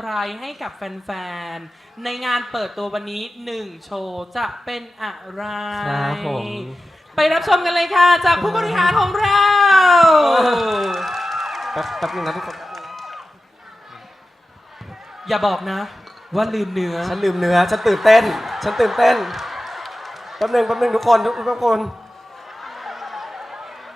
ไพรส์ให้กับแฟนๆ ในงานเปิดตัววันนี้ 1 โชว์จะเป็นอะไร ครับผม ไปรับชมกันเลยค่ะ จากผู้บริหารของเรา แป๊บแป๊บนึงนะทุกคนอย่าบอกนะ ว่าลืมเนื้อ ฉันลืมเนื้อ ฉันตื่นเต้น ฉันตื่นเต้น แป๊บนึงแป๊บนึงทุกคนทุกทุกคน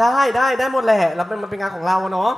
ได้ได้ได้หมดแหละแล้วมันมันเป็นงานของเราอะเนาะ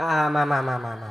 อ่ามามามามามา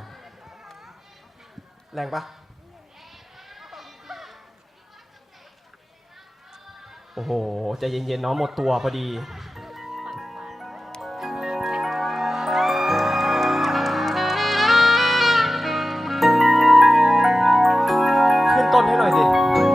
แรงปะโอ้โหใจเย็นๆเนาะหมดตัวพอดีขึ้นต้นให้หน่อยดิ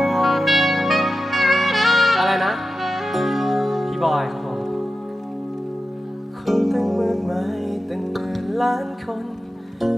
ล้านคน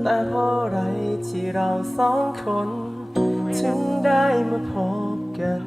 แต่เพราะอไรที่เราสองคน ถึงได้มาพบกัน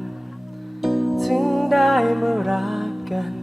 ถึงได้มารักกัน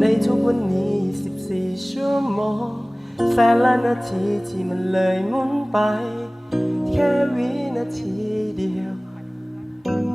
ในทุกวันนี้ 14 ชั่วโมงแสนละนาทีที่มันเลยหมุนไป แค่วินาทีเดียว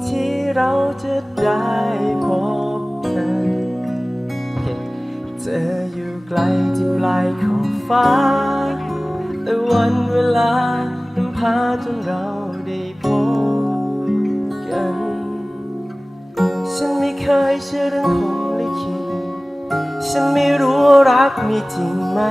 ที่เราจะได้พบกัน เธออยู่ไกลที่ปลายขอบฟ้า แต่วันเวลานำพาจนเราได้พบกัน ฉันไม่เคยเชื่อเรื่องของลิขิตฉันไม่รู้ว่ารักมีจริงไหม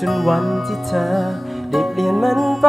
จนวันที่เธอได้เปลี่ยนมันไป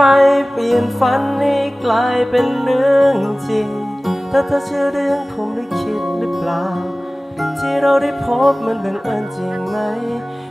เปลี่ยนฝันให้กลายเป็นเรื่องจริง ถ้าเธอเชื่อเรื่องผมลิขิตหรือเปล่า ที่เราได้พบมันบังเอิญจริงไหม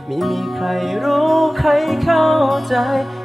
ไม่มีใครรู้ใครเข้าใจ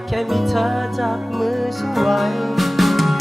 แค่มีเธอจับมือฉันไว้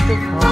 ก็พอ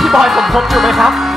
พี่บอยผมพบอยู่ไหมครับ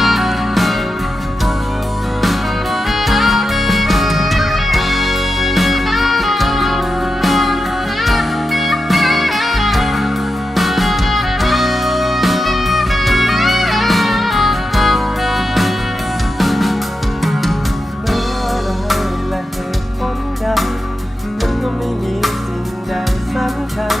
ใดสำคัญ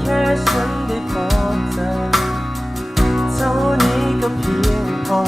แค่ฉันได้พบเธอเท่านี้ก็เพียงพอ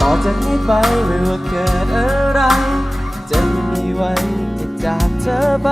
ต่อจากนี้ไปไม่ว่าเกิดอะไร จะไม่มีวันจะจากเธอไป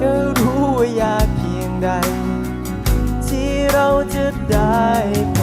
ก็รู้ว่ายากเพียงใด ที่เราจะได้พ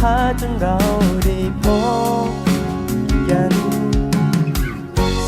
พาจนเราได้พบกัน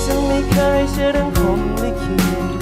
ฉันไม่เคยเชื่อเรื่องผมลิขิต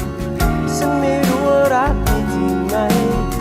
ฉันไม่รู้ว่ารักมีจริงไหม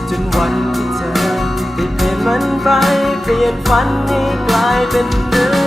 จนวันที่เธอได้เปลี่ยนมันไป เปลี่ยนฝันให้กลายเป็นเรื่อง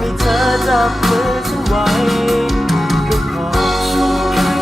มีเธอจับมือฉันไว้ก็พอช่วย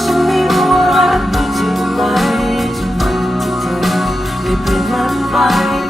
ฉันไม่รู้ว่ารักมีจริงไหมจนวันที่เธอได้เปลี่ยนมันไป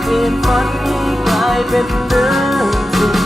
เปลี่ยนฝันให้กลายเป็นเรื่องจริง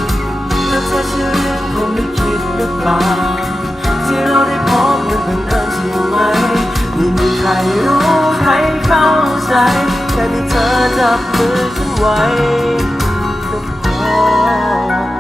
ถ้าเธอเชื่อเรื่องไม่คิดหรือเปล่าที่เราได้พบมันบังเอิญจริงไหมไม่มีใครรู้ใครเข้าใจแค่มีเธอจับมือฉันไว้ บคุณนะครับ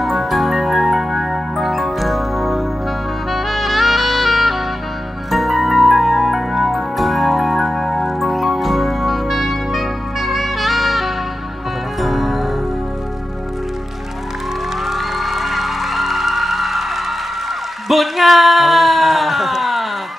บุญงา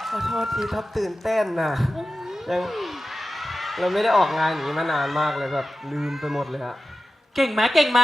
ขอโทษทีครับตื่นเต้นนะยังเราไม่ได้ออกงานอย่างนี้มานานมากเลยแบบลืมไปหมดเลยฮะ เก่งไหมเก่งไหม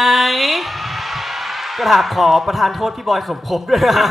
กราบขอประทานโทษพี่บอยสมภพด้วยนะ